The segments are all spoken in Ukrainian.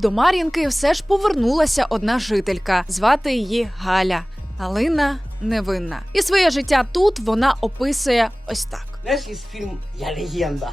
до Мар'їнки все ж повернулася одна жителька. Звати її Галя. Галина невинна. І своє життя тут вона описує ось так. Знаєш, із фільм «Я легенда».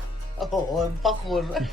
О, похоже.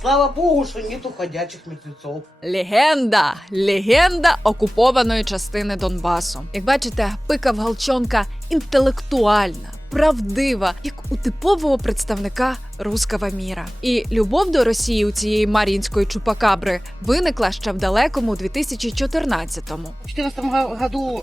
Слава богу, что нету ходячих мертвецов. Легенда, легенда окупованої частини Донбасу. Як бачите, пика Галчонка інтелектуальна, правдива, як у типового представника руского міра. І любов до Росії у цієї мар'їнської чупакабри виникла ще в далекому 2014-му. В 2014 го- году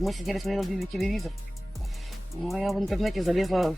мы сидели, смотрели телевизор. Ну, а я в интернете залезла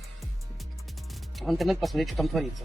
в интернет посмотреть, что там творится.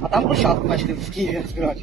А там брусчатку начали в Киеве разбирать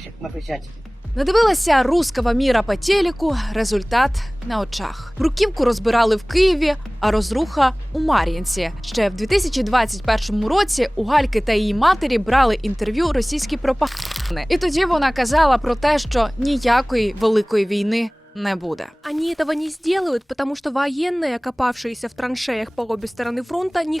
на Крещатике. Надивилася руского міра по телеку, результат на очах. Бруківку розбирали в Києві, а розруха у Мар'їнці. Ще в 2021 році у Гальки та її матері брали інтерв'ю російські пропагани. І тоді вона казала про те, що ніякої великої війни не буде. Они этого не сделают, потому что военные, окопавшиеся в траншеях по обе стороны фронта, не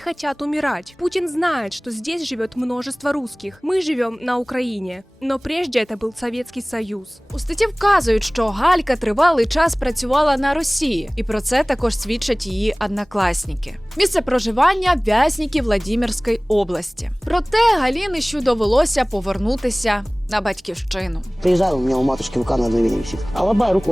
хотят умирать. Путин знает, что здесь живет множество русских. Мы живем на Украине. Но прежде это был Советский Союз. У статті вказують, що Галька тривалий час працювала на Росії, і про це також свідчать її однокласники. Місце проживання Вязники Владимирської області. Проте Галінищу довелося повернутися на батьківщину. Приезжал, у мене у матушки рука на одной вене висит. А лобая руку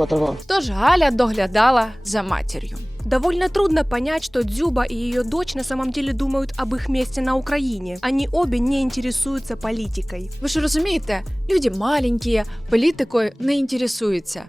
оторвал. Тож Галя доглядала за матір'ю. Довольно трудно понять, что Дзюба и ее дочь на самом деле думают об их месте на Украине. Они обе не интересуются политикой. Ви ж розумієте, люди маленькі, політикою не інтересуються.